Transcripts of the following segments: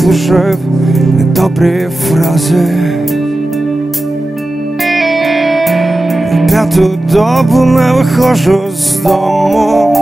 служив недобрі фрази. П'яту добу не виходжу з дому.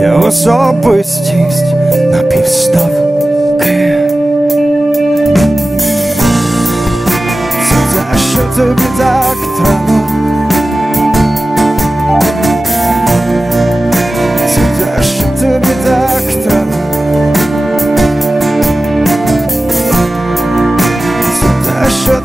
Я особистість на півставки. Це те, що тобі так треба.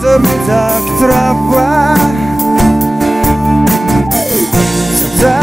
Те, що тобі так треба. Це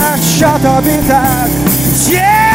те,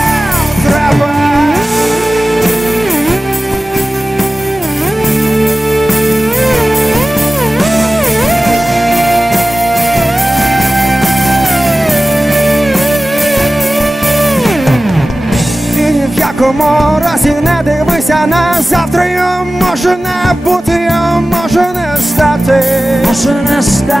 ні в якому разі не дивися на завтра, його може не бути, його може не стати. Може не стати.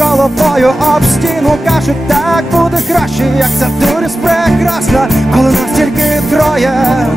Головою об стіну кажуть, так буде краще, як ця дурість прекрасна, коли нас тільки троє.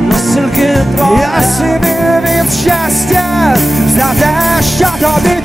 настільки троє Я собі від щастя за те, що тобі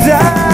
die.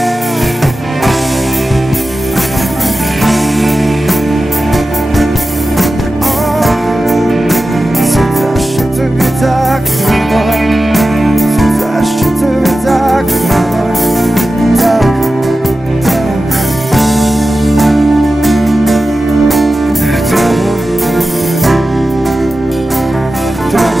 Треба.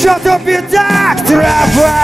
Що тобі так треба.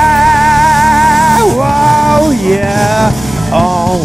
Оу.